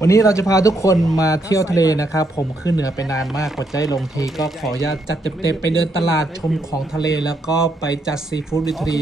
วันนี้เราจะพาทุกคนมาเที่ยวทะเลนะครับ ผมขึ้นเหนือไปนานมากกว่าจะได้ลงทีก็ขออนุญาตจัดเต็มๆไปเดินตลาดชมของทะเลแล้วก็ไปจัดซีฟู้ดดิทรี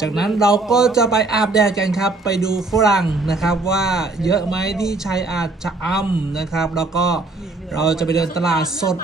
จากนั้นเราก็จะไปอาบแดดกันครับ ไปดูฝรั่งนะครับว่าเยอะไหมที่ชายอาดจะอ้ำนะครับ แล้วก็เราจะไปเดินตลาดสด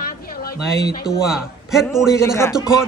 ในตัวเพชรบุรีกันนะครับทุกคน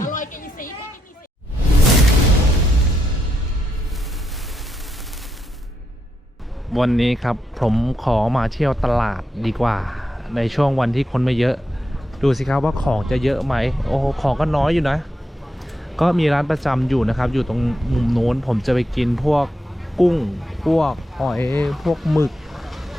วันนี้ครับผมขอมาเที่ยวตลาดดีกว่า ในช่วงวันที่คนไม่เยอะ ดูสิครับว่าของจะเยอะไหมโอ้ของก็น้อยอยู่นะ ก็มีร้านประจำอยู่นะครับ อยู่ตรงมุมโน้นผมจะไปกินพวกกุ้ง พวกหอยพวกหมึก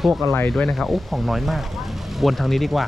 พวกอะไรด้วยนะครับโอ้ของน้อยมากวนทางนี้ดีกว่า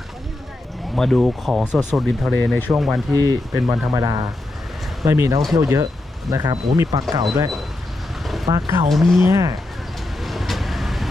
มาดูของสดสดๆริมทะเลในช่วงวันที่เป็นวันธรรมดา ไม่มีนักท่องเที่ยวเยอะนะครับโอ้มีปลาเก๋าด้วยปลาเก๋าเมีย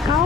เก้า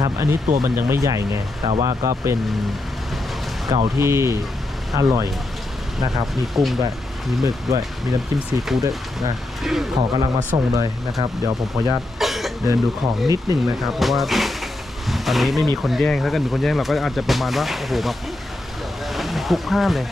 นะครับ อันนี้ตัวมันยังไม่ใหญ่ไง แต่ว่าก็เป็นเก่าที่อร่อยนะครับ มีกุ้งด้วยมีหมึกด้วย มีน้ำจิ้มซีฟู้ดด้วยนะของกำลังมาส่งเลยนะครับ เดี๋ยวผมขออนุญาตเดินดูของนิดหนึ่งนะครับ เพราะว่าตอนนี้ไม่มีคนแย่ง ถ้าเกิดมีคนแย่งเราก็อาจจะประมาณว่า โอ้โหแบบพลุกพล่านเลย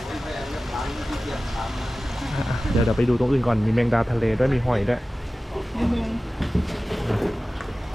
เดี๋ยวเดี๋ยวไปดูตรงอื่นก่อน มีแมงดาทะเลด้วย มีหอยด้วย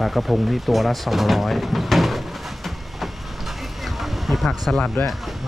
ากระพงนี่ตัวละสองร้อยมีผักสลัดด้วยอ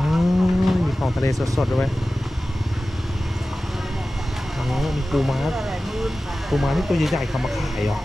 มีของทะเลสดๆด้วยโอ้มีปูม้าปูม้านี่ตัวใหญ่ๆเขามาขายเหรอ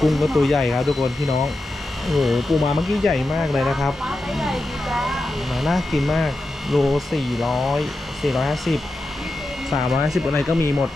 กุ้งก็ตัวใหญ่ครับทุกคนพี่น้อง โอ้โหปูม้าเมื่อกี้ใหญ่มากเลยนะครับน่ากินมากโลสี่ร้อยสี่ร้อยห้าสิบสามร้อยห้าสิบอะไรก็มีหมด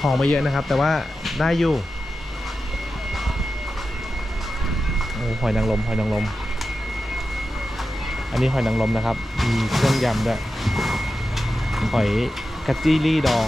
ของไม่เยอะนะครับ แต่ว่าได้อยู่ โอ้ หอยนางรมหอยนางรมอันนี้หอยนางรมนะครับ มีเครื่องยำด้วย หอยกะจี้ลี่ดอง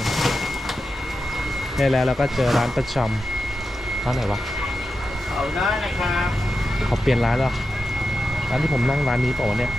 ได้แล้วเราก็เจอร้านประจำร้านไหนวะเอาได้นะครับเขาเปลี่ยนร้านแล้วร้านที่ผมนั่งร้านนี้เปล่าวะเนี่ย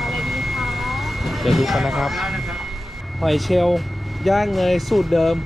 อะไรดีคะเดี๋ยวดูกันนะครับได้นะครับหอยเชลล์ย่างเนยสูตรเดิม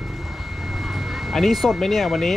อันนี้สดไหมเนี่ยวันนี้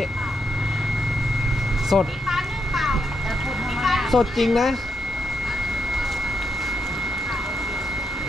สด สดจริงนะ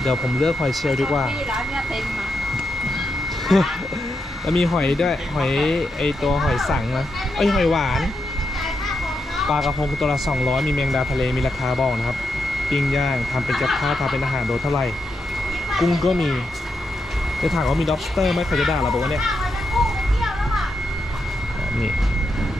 เดี๋ยวผมเลือกหอยเชลล์ดีกว่า ที่ร้านเนี่ยเต็มนะแล้วมีหอยด้วย หอยไอตัวหอยสังนะไอยหอยหวาน ปลากระพงตัวละ200 มีแมงดาทะเลมีราคาบอกนะครับ ปิ้งย่างทำเป็นกับข้าวทำเป็นอาหารโดยเท่าไหร่ กุ้งก็มีจะถามว่ามี lobster ไหมใครจะด่าเราบอกว่าเนี่ยอ่านี่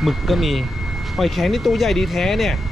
หมึกก็มีหอยแข็งนี่ตัวใหญ่ดีแท้เนี่ยโอเคค่ะ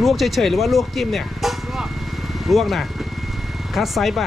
ลวกเฉยๆหรือว่าลวกจิ้มเนี่ย ลวก ลวกนะคัดไซส์ป่ะ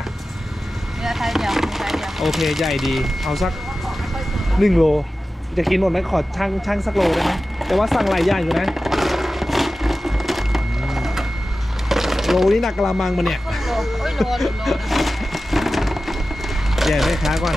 เนื้อไทยเดียวเนื้อไทยเดียวโอเคใหญ่ดี เอาสักหนึ่งโล จะกินหมดไหมขอช่างช่างสักโลได้ไหมแต่ว่าสั่งหลายอย่างอยู่นะอืมโลนี่หนักกะละมังมันเนี่ยโลโอ้ยโลโลโลใหญ่ไหมค้าก่อน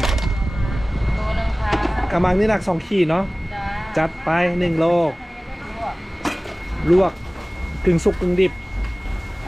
โลนึงค่ะกะมังนี่หนัก2ขีดเนาะจ้าจัดไป1โล ลวกลวกกึ่งสุกกึ่งดิบ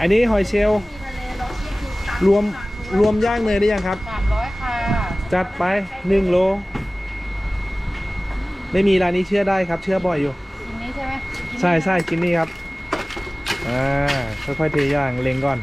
อันนี้หอยเชลล์มีทะเลรสที่คือตัรวมรวมย่างเนยได้ยังครับ สามร้อยค่ะจัดไป1โล ไม่มีร้านนี้เชื่อได้ครับ เชื่อบ่อยอยู่กินนี้ใช่ไหมกินใช่นี้นะใช่กินนี่ครับ อ่า ค่อยๆเทย่างเล็งก่อน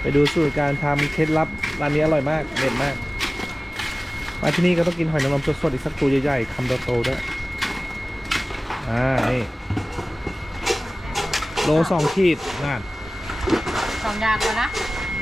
ไปดูสูตรการทำเคล็ดลับร้านนี้อร่อยมาก เด็ดมาก มาที่นี่ก็ต้องกินหอยนางรมสดๆอีกสักตัวใหญ่ๆคำโตๆด้วย อ่า นี่ โลสองขีดนั่นสองอย่างเลยนะ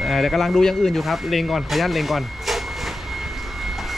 อ่าเดี๋ยวกำลังดูอย่างอื่นอยู่ครับ เล็งก่อนขยันเล็งก่อน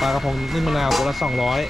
ปลากระพงนึ่งมะนาวตัวละสองร้อย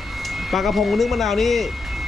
ปลากระพงนึ่งมะนาวนี่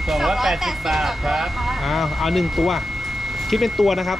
สองร้อยแปดสิบบาทครับอ้าว เอาหนึ่งตัว คิดเป็นตัวนะครับ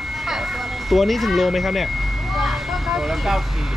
ตัวนี้ถึงโลไหมครับเนี่ยตัวละเก้าขีด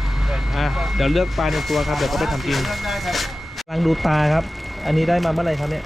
อะ เดี๋ยวเลือกปลาหนึ่งตัวครับ เดี๋ยวก็ไปทำกินเลือกได้ครับ กำลังดูตาครับ อันนี้ได้มาเมื่อไหร่ครับเนี่ย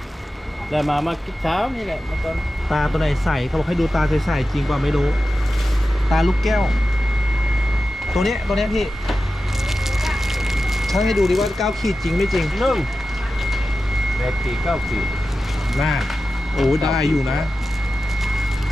ได้มาเมื่อกี้เช้านี่แหละเมื่อตอนตาตัวไหนใสเขาบอกให้ดูตาใสๆจริงกว่าไม่รู้ ตาลูกแก้ว ตัวเนี้ยตัวเนี้ยพี่ช่างให้ดูดิว่าเก้าขีดจริงไม่จริงหนึ่งแปดขีดเก้าขีดน่าโอ้ได้อยู่นะ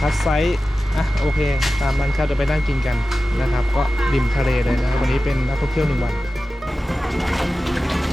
คัดไซส์อะโอเค ตามนั้นครับเดี๋ยวไปนั่งกินกันนะครับ ก็ริมทะเลเลยนะครับวันนี้เป็นนักท่องเที่ยวหนึ่งวัน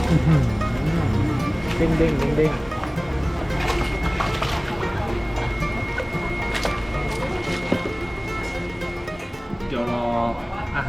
อื้อหือเด้งเด้งเด้งเด้ง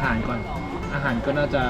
หารก่อน อาหารก็น่าจะ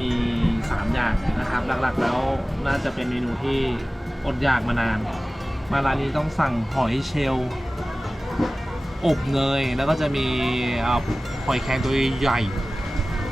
มี 3 อย่างนะครับ หลักๆแล้วน่าจะเป็นเมนูที่อดอยากมานาน มาร้านนี้ต้องสั่งหอยเชลล์อบเนยแล้วก็จะมีอหอยแครงตัวใหญ่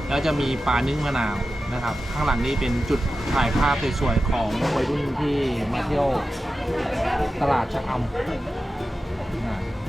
แล้วจะมีปลานึ่งมะนาวนะครับ ข้างหลังนี่เป็นจุดถ่ายภาพสวยๆของวัยรุ่นที่มาเที่ยวตลาดชะอำ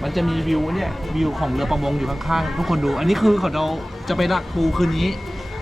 มันจะมีวิวเนี่ยวิวของเรือประมงอยู่ข้างๆทุกคนดู อันนี้คือเขาเราจะไปดักปูคืนนี้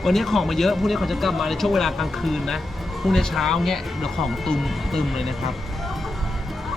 วันนี้ของมาเยอะพรุ่งนี้เขาจะกลับมาในช่วงเวลากลางคืนนะพรุ่งนี้เช้าเงี้ยเดี๋ยวของตุมตึมเลยนะครับ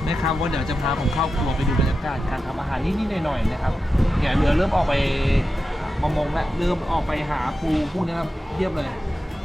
นะครับว่าเดี๋ยวจะพาผมเข้าครัวไปดูบรรยากาศการทำอาหารนิดๆหน่อยๆนะครับแกเรือเริ่มออกไปประมงแล้วเริ่มออกไปหาปูพวกนี้ครับเทียบเลย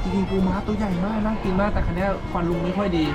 จริงๆปูม้าตัวใหญ่มากนะกินมากแต่คันนี้ฟันลุงไม่ค่อยดี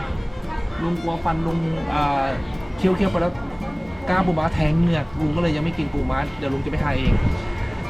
ลุงกลัวฟันลุงเคี้ยวเคี้ยวๆไปแล้ว กล้าปูม้าแทงเหงือกลุงก็เลยยังไม่กินปูม้าเดี๋ยวลุงจะไปทายเอง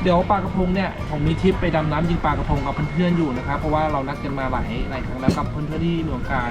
เดี๋ยวปลากระพงเนี่ยผมมีทริปไปดำน้ำยิงปลากระพงกับเพื่อนๆอยู่นะครับเพราะว่าเรานัดกันมาหลายหลายครั้งแล้วกับเพื่อนๆที่เมืองการ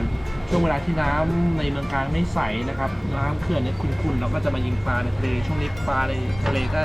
ช่วงเวลาที่น้ำในเมืองการไม่ใสนะครับ น้ำเขื่อนเนี่ยขุ่นๆเราก็จะมายิงปลาในทะเลช่วงนี้ปลาในทะเลก็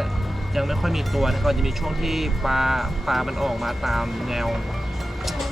ยังไม่ค่อยมีตัวนะครับจะมีช่วงที่ปลาปลามันออกมาตามแนว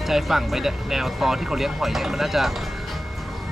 ชายฝั่งไปแนวตอนที่เขาเลี้ยงหอยเนี่ยมันน่าจะ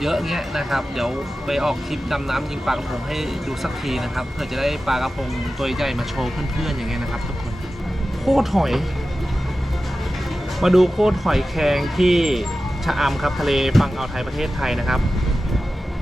เยอะเงี้ยนะครับ เดี๋ยวไปออกทริปดำน้ำยิงปลากระพงให้ดูสักทีนะครับเพื่อจะได้ปลากระพงตัวใหญ่มาโชว์เพื่อนๆอย่างเงี้ยนะครับทุกคนโคตรหอย มาดูโคตรหอยแครงที่ชะอำครับทะเลฝั่งอ่าวไทยประเทศไทยนะครับ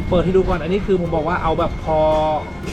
เปิดให้ดูก่อนอันนี้คือผมบอกว่าเอาแบบพอ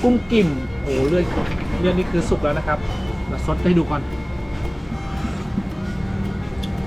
กุ้งกิ่มโอ้หเลือดเลือดนี่คือสุกแล้วนะครับเราซดให้ดูก่อน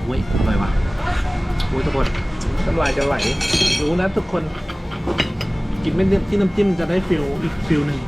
เว้ยอร่อยวะโอ้ยทุกคน น้ำลายจะไหลรู้นะทุกคนกินไม่เที่น้ำจิ้มจะได้ฟิลอีกฟิลหนึ่ง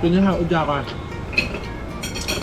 เป็นยังไงอุจจาก่อน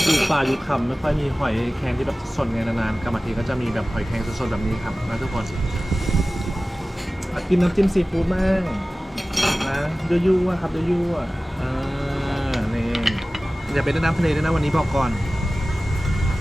อยู่ป่าอยู่คำไม่ค่อยมีหอยแครงที่แบบสดไงนานๆกลับมาทีก็จะมีแบบหอยแครงสดๆแบบนี้ครับนะทุกคน กินน้ำจิ้มซีฟู้ดบ้างนะยูยูอะครับยูยูอะอ่านี่อย่าไปเล่นน้ำทะเลด้วยนะวันนี้บอกก่อน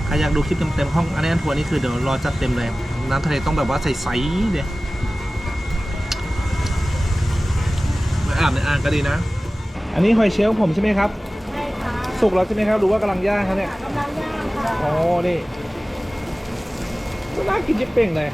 ใครอยากดูคลิปเต็มๆห้องอันนี้ทัวร์นี่คือเดี๋ยวรอจัดเต็มเลย น้ำทะเลต้องแบบว่าใสๆเดี๋ยวไม่อาบในอ่างก็ดีนะ อันนี้หอยเชลล์ผมใช่ไหมครับใช่ค่ะสุกแล้วใช่ไหมครับหรือว่ากำลังย่างครับเนี่ยกำลังย่างค่ะอ๋อนี่ก็น่ากินจิ๊บเป่งเลย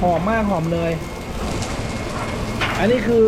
หอมมากหอมเนย อันนี้คือ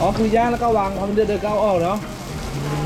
อ๋อ คือย่างแล้วก็วางพอมันเดือดเดือดก็เอาออกเนาะอื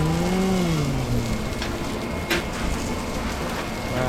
มอ่า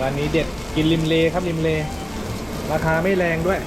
ร้านนี้เด็ดกินริมเลครับริมเล ราคาไม่แรงด้วย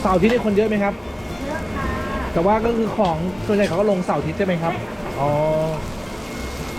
เสาร์อาที่นี่คนเยอะไหมครับ เยอะค่ะแต่ว่าก็คือของส่วนใหญ่เขาก็ลงเสาร์อาทิตย์ใช่ไหมครับ อ๋อ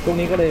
ตรงนี้ก็เลย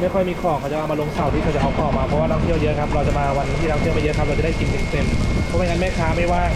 ไม่ค่อยมีของเขาจะเอามาลงเสาร์ที่เขาจะเอาของมาเพราะว่านักเที่ยวเยอะครับ เราจะมาวันที่นักเที่ยวไม่เยอะครับเราจะได้กินเต็มๆเพราะไม่งั้นแม่ค้าไม่ว่าง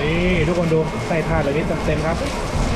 นี่ทุกคนดูใส่ถาดแบบนี้เต็มๆครับ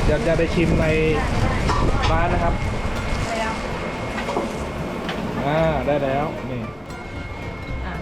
เดี๋ยวจะไปชิมในร้านนะครับอ่าได้แล้วนี่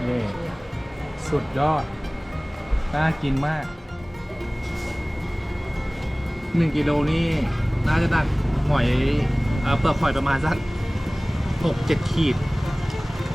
นี่สุดยอดน่ากินมากหนึ่งกิโลนี่น่าจะดักหอยเอ่อเปลือกหอยประมาณสัก หกเจ็ดขีด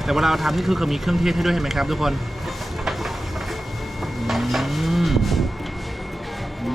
แต่เวลาเราทำนี่คือเขามีเครื่องเทศให้ด้วยเห็นไหมครับทุกคนอืมอื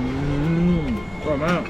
มอร่อยมาก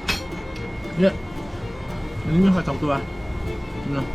เนี่ยอันนี้มีหอยสองตัวนะ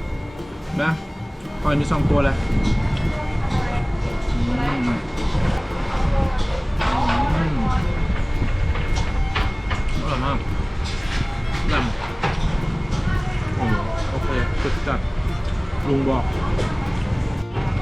นะหอยมีสองตัวเลยอืมอืมอร่อยมากแหลมโอ้โอเคสุดจัด ลุงบอก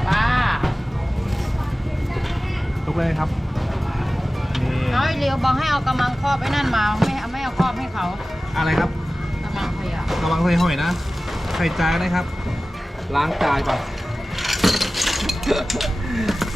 ป้าทุกเลยครับนี่น้อยเรียวบอกให้เอากำลังครอบไอ้นั่นมาไม่เอาไม่เอาครอบให้เขาอะไรครับกำลังขยะระวังใส่หอยนะใส่จานนะครับ ล้างจานก่อน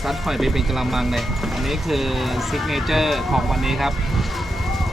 ซัดหอยไปเป็นกระมังเลย อันนี้คือซิกเนเจอร์ของวันนี้ครับ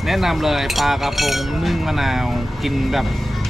แนะนำเลยปลากระพงนึ่งมะนาว กินแบบ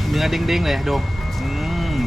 เนื้อเด้งๆเลยดูอืม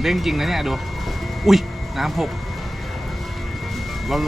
เด้งจริงนะเนี่ยดู อุ้ยน้ำหก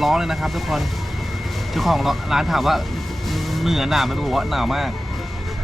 ร้อนๆเลยนะครับ ทุกคนเจ้าของร้านถามว่าเหนือหนาวไหมบอกว่าหนาวมาก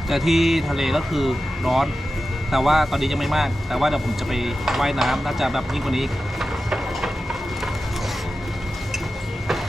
แต่ที่ทะเลก็คือร้อน แต่ว่าตอนนี้ยังไม่มาก แต่ว่าเดี๋ยวผมจะไปว่ายน้ำน่าจะแบบยิ่งกว่านี้อีก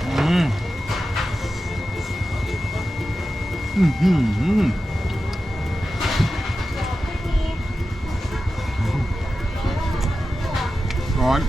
อืมอืมอืมอืม ร้อน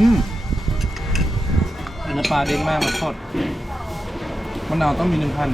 อืมเนื้อปลาเด้งมากมันสดมะนาวต้องมีหนึ่งพัน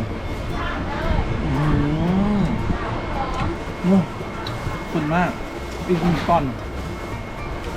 อืมอืมสุดมากอีกหนึ่งตอน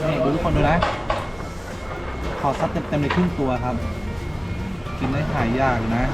นี่ดูทุกคนดูนะ ขอซัดเต็มๆในครึ่งตัวครับ กินได้หายยากนะ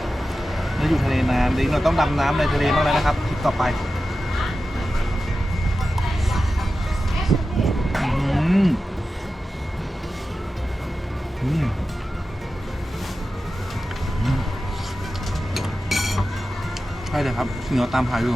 แล้วอยู่ทะเลนานเดี๋ยวเราต้องดำน้ำในทะเลบ้างแล้วนะครับทริปต่อไปอืมอืมอืม ใช่เลยครับสิ่งที่เราตามหาอยู่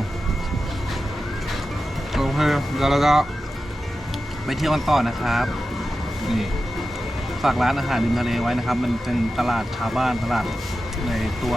โอเคเดี๋ยวเราก็ไปเที่ยวกันต่อนะครับ นี่ฝากร้านอาหารริมทะเลไว้นะครับ มันเป็นตลาดชาวบ้านตลาดในตัว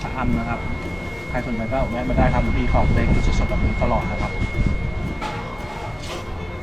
ชะอำนะครับ ใครสนใจก็แวะมาได้ครับมีของเล็กสดๆแบบนี้ตลอดนะครับ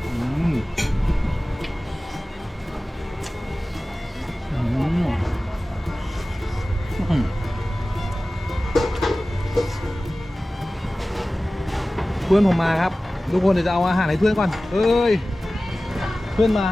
อืม พื่อนผมมาครับ ทุกคนเดี๋ยวจะเอาอาหารให้เพื่อนก่อน เอ้ย เพื่อนมา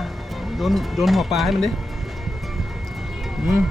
โดนโดนหัวปลาให้มันดิอืม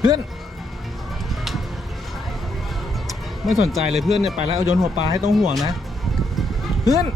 เพื่อน ไม่สนใจเลยเพื่อนเนี่ยไปแล้วเอาโยนหัวปลาให้ต้องห่วงนะ เพื่อน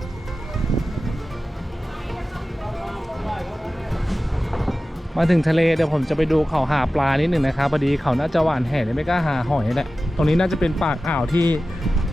มาถึงทะเลเดี๋ยวผมจะไปดูเขาหาปลานิดหนึ่งนะครับพอดีเขาน่าจะหวานแห่เลยไม่กล้าหาหอยแหละ ตรงนี้น่าจะเป็นปากอ่าวที่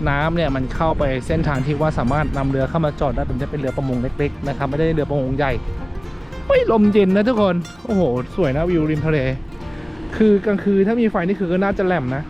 น้ำเนี่ยมันเข้าไปเส้นทางที่ว่าสามารถนำเรือเข้ามาจอดได้เป็นจะเป็นเรือประมงเล็กๆนะครับ ไม่ได้เรือประมงใหญ่ไม่ลมเย็นนะทุกคน โอ้โห สวยนะวิวริมทะเล คือกลางคืนถ้ามีไฟนี่คือก็น่าจะแหลมนะ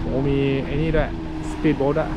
โอ้มีไอ้นี่ด้วยสปีดโบ๊ทอะ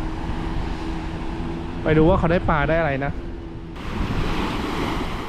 ไปดูว่าเขาได้ปลาได้อะไรนะ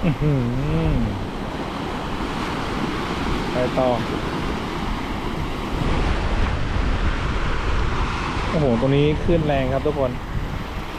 อือหือไปต่อ โอ้โห ตรงนี้ขึ้นแรงครับทุกคน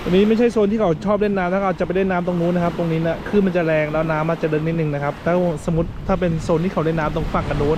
ตรงนี้ไม่ใช่โซนที่เขาชอบเล่นน้ำถ้าเขาจะไปเล่นน้ำตรงนู้นนะครับ ตรงนี้นะคลื่นมันจะแรงแล้วน้ำมันจะเดินนิดนึงนะครับ ถ้าสมมติถ้าเป็นโซนที่เขาเล่นน้ำตรงฝั่งกันนู้น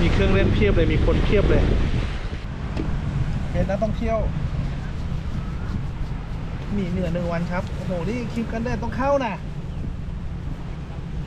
มีเครื่องเล่นเพียบเลย มีคนเพียบเลยเห็นนักท่องเที่ยวหนีเหนือหนึ่งวันครับ โอ้โห นี่คลิปกันแดดต้องเข้านะ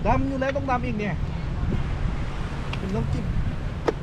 ดำอยู่แล้วต้องดำอีกเนี่ยเป็นต้องจิบ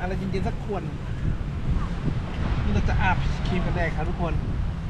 อะไรเย็นๆสักขวดนี่เราจะอาบ ครีมกันแดดครับทุกคน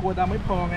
กลัวดำไม่พอไง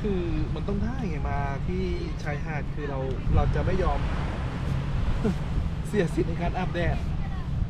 คือมันต้องได้ไงมาที่ชายหาดคือเราเราจะไม่ยอม เสียสิทธิ์ในการอาบแดด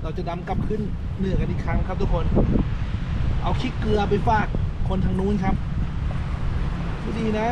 เราจะดำกลับขึ้นเหนือกันอีกครั้งครับทุกคน เอาขี้เกลือไปฝากคนทางนู้นครับดูดีนะ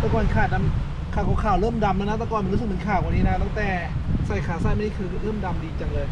ต่ก่อนขาดดำขาขาวเริ่มดำแล้วนะต่ก่อนมันรู้สึกเหมือนขาวกว่านี้นะตั้งแต่ใส่ขาสั้นไม่นี่คือเริ่มดำดีจังเลย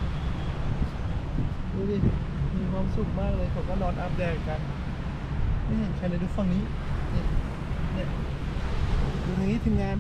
ดูดิ ความสุขมากเลยเขาก็นอนอาบแดดกัน ไม่เห็นใครเลยดูฝั่งนี้เนี่ยเนี่ยดูทางนี้ทีมงาน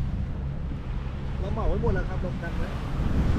เราเหมาไว้หมดแล้วครับลงกันไว้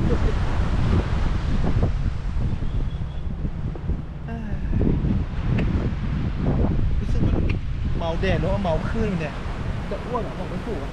รู้สึกมันเมาแดดหรือว่าเมาคลื่นเนี่ย จะอ้วกอบอกไม่ถูกอะ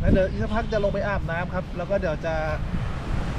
แล้วเดี๋ยวอีกสักพักจะลงไปอาบน้ำครับ แล้วก็เดี๋ยวจะ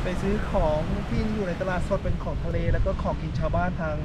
ไปซื้อของที่อยู่ในตลาดสดเป็นของทะเล แล้วก็ของกินชาวบ้านทาง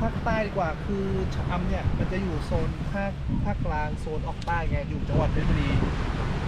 ภาคใต้ดีกว่าคือชะอำเนี่ยมันจะอยู่โซนภาคภาคกลางโซนออกใต้ไงอยู่จังหวัดเพชรบุรี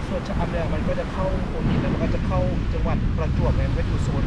ส่วนชะอำเนี่ยมันก็จะเข้าโคนหินแล้วมันก็จะเข้าจังหวัดประจวบเนี่ยมันก็อยู่โซน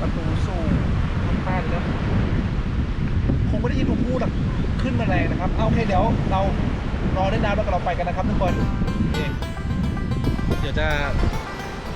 ประตูสู่ทางใต้เลยนะคงไม่ได้ยินผมพูดหรอกขึ้นมาแรงนะครับเอาโอเคเดี๋ยวเรารอได้น้ำแล้วก็เราไปกันนะครับทุกคนเดี๋ยวจะ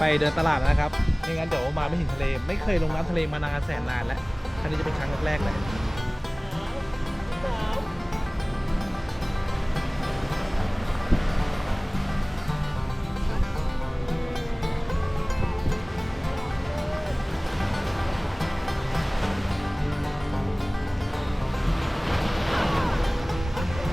ไปเดินตลาดนะครับไม่งั้นเดี๋ยวมาไม่ถึงทะเล ไม่เคยลงน้ำทะเลมานานแสนนานแล้วอันนี้จะเป็นครั้งแรกๆเลย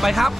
ไปครับ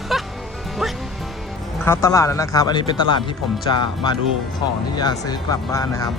เข้าตลาดแล้วนะครับ อันนี้เป็นตลาดที่ผมจะมาดูของที่จะซื้อกลับบ้านนะครับ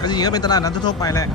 ก็จริงๆก็เป็นตลาดนัดทั่วไปแหละ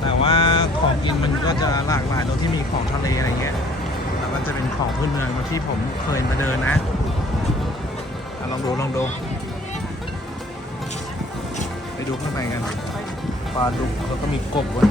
แต่ว่าของกินมันก็จะหลากหลายตรงที่มีของทะเลอะไรเงี้ย แล้วก็จะเป็นของพื้นเมืองที่ผมเคยมาเดินนะอะลองดูลองดู ไปดูข้างในกัน ปลาดุกแล้วก็มีกบว้ย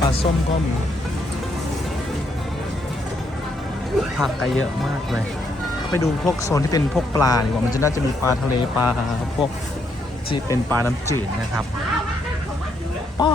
ปลาส้มก็มี ผักก็เยอะมากเลย ไปดูพวกโซนที่เป็นพวกปลาดีกว่ามันจะน่าจะมีปลาทะเลปลาพวกที่เป็นปลาน้ำจืดนะครับป้า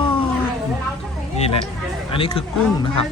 นี่แหละ อันนี้คือกุ้งนะครับ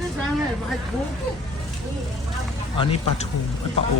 อันนี้ปลาทูปลาโอ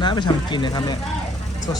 น่าไปทำกินนะครับเนี่ย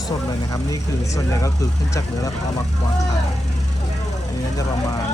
สดๆเลยนะครับนี่คือส่วนใหญ่ก็คือขึ้นจากเรือแล้วเอามาวางขายอันนี้น่จะประมาณ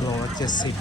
โลละเจ็ดสิบ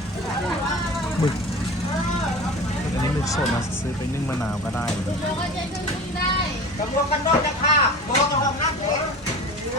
หมึก อันนี้หมึกสดนะซื้อไปนึ่งมะนาวก็ได้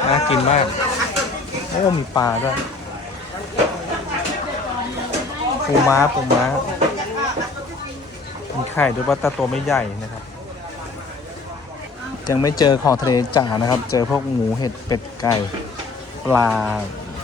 น่ากินมาก โอ้มีปลาด้วยปูม้าปูม้ามีไข่ด้วยว่าแต่ตัวไม่ใหญ่นะครับ ยังไม่เจอของทะเลจ๋านะครับ เจอพวกหมูเห็ดเป็ดไก่ปลา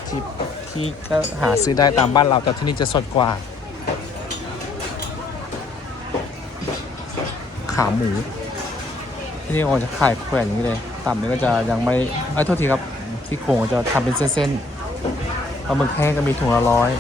ที่ที่ก็หาซื้อได้ตามบ้านเราแต่ที่นี่จะสดกว่า ขาหมู ที่นี่เขาจะขายแขวนอย่างนี้เลยต่ำนี่ก็จะยังไม่ไอ้ยโทษทีครับที่โครงจะทำเป็นเส้นๆปลาหมึกแห้งก็มีถุงละร้อย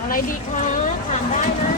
อะไรดีคะทานได้นะ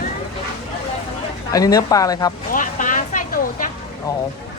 อันนี้เนื้อปลาอะไรครับว่าปลาไส้โตจ้ะอ๋อ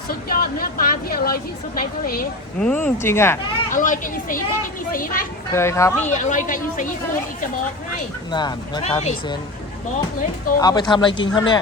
สุดยอดเนื้อปลาที่อร่อยที่สุดในทะเล อืมจริงอะ อร่อยกับอีสีเคยกินอีสีไหมเคยครับ นี่อร่อยกับอีสีคูณอีกจะบอกให้นานแม่ค้าพรีเซนต์บอกเลยโตเอาไปทำอะไรกินครับเนี่ย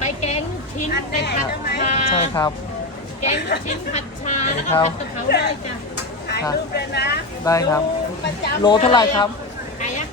ไปแกงลูกชิ้นไปผัดชาใช่ครับ แกงลูกชิ้นผัดชาแล้วครัก็บผัดกะเพราได้จ้ะครับได้ครับโลเท่าไหร่ครับไข่อะ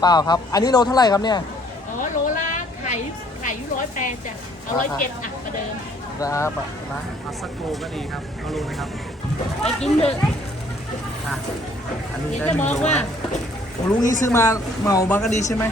เปล่าครับ อันนี้โลเท่าไหร่ครับเนี่ย อ๋อโลละไข่ไข่อยู่ร้อยแปดจ้ะเอาร้อยเจ็ดอะประเดิม ครับนะเอาสักโลก็ดีครับเอาโลนะครับไปกินเถอะอะอันนี้จะหบงอกว่า นะโอ้ลูกนี้ซื้อมาเหมาบางก็ดีใช่ไหม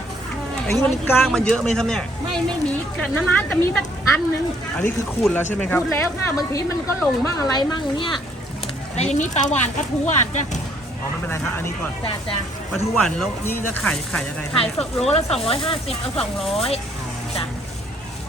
อันนี้มันก้างมันเยอะไหมครับเนี่ย ไม่ไม่มีน้ำมันจะมีสักอันนึงอันนี้คือขูดแล้วใช่ไหมครับขูดแล้วค่ะบางทีมันก็หลงมั่งอะไรมั่งเนี่ยแต่อย่งนี้ปลาหวานปลาทูหวานจ้ะอ๋อไม่เป็นไรครับอันนี้ก่อนจ้าจ้าปลาทูหวานแล้วนี่จะขายขายยังไงขาครัละสองร้อยห้าสิบเอาสองร้อย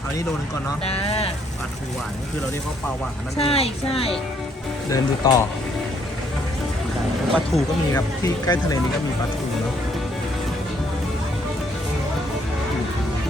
เอานี่โลนึงก่อนเนาะจ้าปลาทูหวานก็คือเราเรียกว่าปลาหวานนั่นเอใช่งใช่เดินดูต่อปลาทูก็มีครับที่ใกล้ทะเลนี้ก็มีปลาทูเนาะ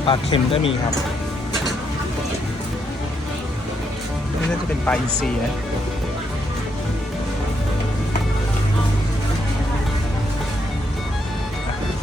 ปลาเค็มก็มีครับนี่น่าจะเป็นปลาอินทรีนะ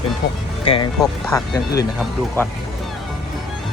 เป็นพวกแกงพวกผักอย่างอื่นนะครับ ดูก่อน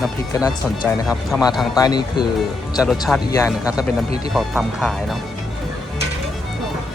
น้ำพริกก็น่าสนใจนะครับ ถ้ามาทางใต้นี่คือจะรสชาติอีกอย่างหนึงครับ ถ้าเป็นน้ำพริกที่เขาทำขายเนาะ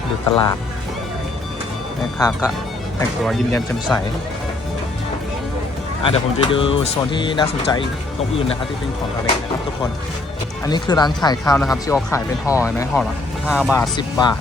อยู่ตลาดแม่ค้าก็แต่งตัวยิ้มแย้มแจ่มใสอะเดี๋ยวผมจะดูโซนที่น่าสนใจตรงอื่นนะครับที่เป็นของทะเลนะครับทุกคน อันนี้คือร้านขายข้าวนะครับที่เขาขายเป็นห่อนไหมห่อละ5บาท10บาท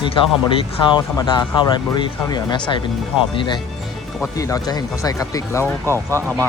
มีข้าวหอมมะลิข้าวธรรมดาข้าวไรเบอรี่ข้าวเหนียวแม่ใส่เป็นห่อบนี้เลยปกติเราจะเห็นเขาใส่กระติกแล้วก็ก็เอามา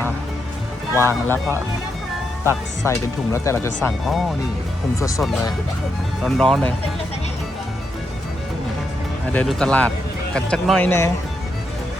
วางแล้วก็ตักใส่เป็นถุงแล้วแต่เราจะสั่งอ๋อนี่ถุงสดๆเลย ร้อนๆเลยเดินดูตลาดกันจักหน้อยแน่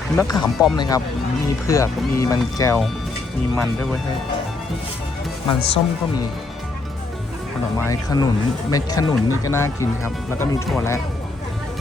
มีมะขามป้อมนะครับ มีเผือก มีมันแก้วมีมันด้วยเว้ยมันส้มก็มีผลไม้ขนุนเม็ดขนุนนี่ก็น่ากินครับ แล้วก็มีถั่วและ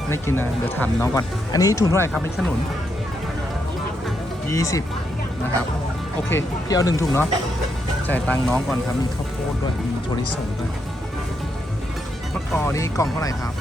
ไม่กินนะเดี๋ยวถามน้องก่อน อันนี้ถุงเท่าไหร่ครับเม็ดขนุน 20 นะครับ โอเค พี่เอาหนึ่งถุงเนาะ จ่ายตังค์น้องก่อนครับ มีข้าวโพดด้วย มีถั่วลิสงด้วยมะกอนี่กล่องเท่าไหร่ครับ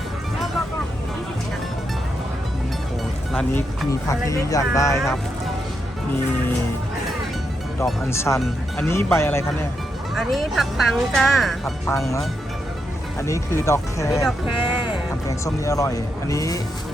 โอ้ร้านนี้มีผักที่อยากได้ครับ มีดอกอัญชัน อันนี้ใบอะไรครับเนี่ย อันนี้ผักปังจ้า ผัดปังนะ อันนี้คือดอกแครนี่ดอกแครทำแกงส้มนี่อร่อย อันนี้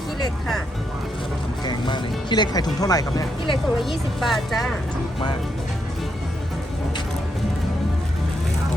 ขี้เหล็กค่ะทำแกง มากเลยขี้เหล็กไข่ถุงเท่าไหร่ครับเนี่ยขี้เหล็กถุงละ20 บาทจ้าถูกมาก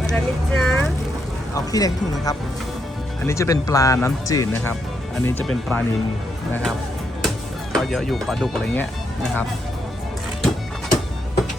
อะไรไหมจ้าเอาขี้เหล็กถุงนะครับ อันนี้จะเป็นปลาน้ำจืดนะครับ อันนี้จะเป็นปลานิลนะครับ ก็เยอะอยู่ปลาดุกอะไรเงี้ยนะครับ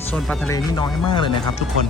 ส่วนปลาทะเลนี่น้อยมากเลยนะครับ ทุกคน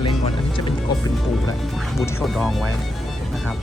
เล็งก่อนอันนี้จะเป็นกบเป็นปูแหละบูที่เขาดองไว้นะครับ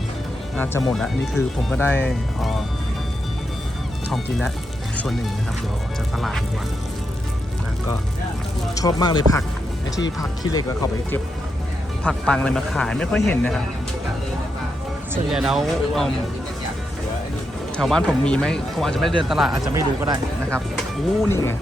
น่าจะหมดแล้วอันนี้คือผมก็ได้เอ่อของกินแล้ว ส่วนหนึ่งนะครับเดี๋ยวออกจากตลาดดีกว่านะก็ชอบมากเลยผักไอ้ที่ผักขี้เหล็กแล้วเขาไปเก็บผักปังอะไรมาขายไม่ค่อยเห็นนะครับส่วนใหญ่แล้วเอิ่มแถวบ้านผมมีไหมผมอาจจะไม่ได้เดินตลาดอาจจะไม่รู้ก็ได้นะครับอู้นี่ไง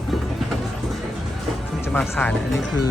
เพิ่งจะมาขายเลยอันนี้คือ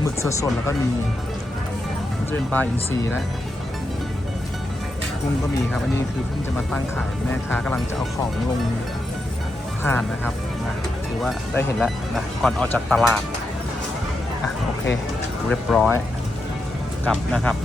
หมึกสดๆแล้วก็มีจะเป็นปลาอินทรีแล้วกุ้งก็มีครับอันนี้คือเพิ่งจะมาตั้งขายแม่ค้ากำลังจะเอาของลง ผ่านนะครับนะถือว่าได้เห็นแล้วนะก่อนออกจากตลาดอะโอเคเรียบร้อยกลับนะครับ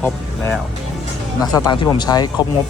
ครบแล้วนะสตางค์ที่ผมใช้ครบงบ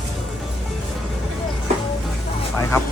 ไปครับ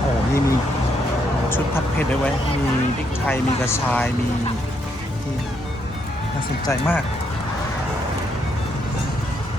โอ้นี่มีชุดผัดเผ็ดด้วยเว้ มีพริกไทย มีกระชาย มีน่าสนใจมาก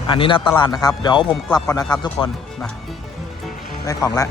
อันนี้นะตลาดนะครับ เดี๋ยวผมกลับก่อนนะครับทุกคนนะได้ของแล้ว